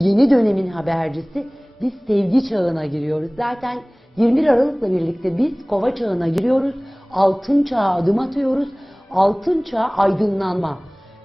Yeni dönemin habercisi biz sevgi çağına giriyoruz. Zaten 21 Aralık'la birlikte biz kova çağına giriyoruz. Altın çağa adım atıyoruz. Altın çağ aydınlanma,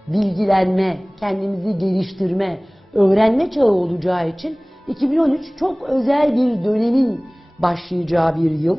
bilgilenme, kendimizi geliştirme, öğrenme çağı olacağı için 2013 çok özel bir dönemin başlayacağı bir yıl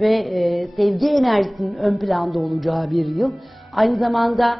ve e, sevgi enerjisinin ön planda olacağı bir yıl. Aynı zamanda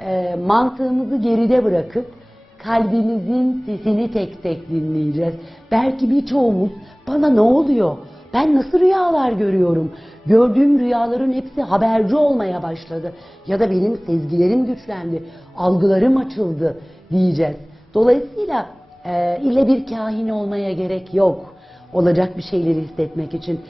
e, mantığımızı geride bırakıp kalbimizin sesini tek tek dinleyeceğiz. Belki birçoğumuz bana ne oluyor? Ben nasıl rüyalar görüyorum? Gördüğüm rüyaların hepsi haberci olmaya başladı. Ya da benim sezgilerim güçlendi, algılarım açıldı diyeceğiz. Dolayısıyla e, ille bir kahin olmaya gerek yok. Olacak bir şeyleri hissetmek için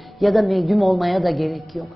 ya da medyum olmaya da gerek yok.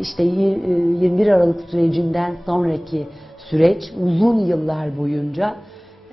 İşte y- e, 21 Aralık sürecinden sonraki süreç uzun yıllar boyunca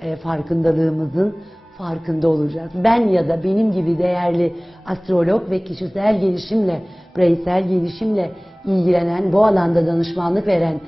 e, farkındalığımızın farkında olacağız. Ben ya da benim gibi değerli astrolog ve kişisel gelişimle, bireysel gelişimle ilgilenen, bu alanda danışmanlık veren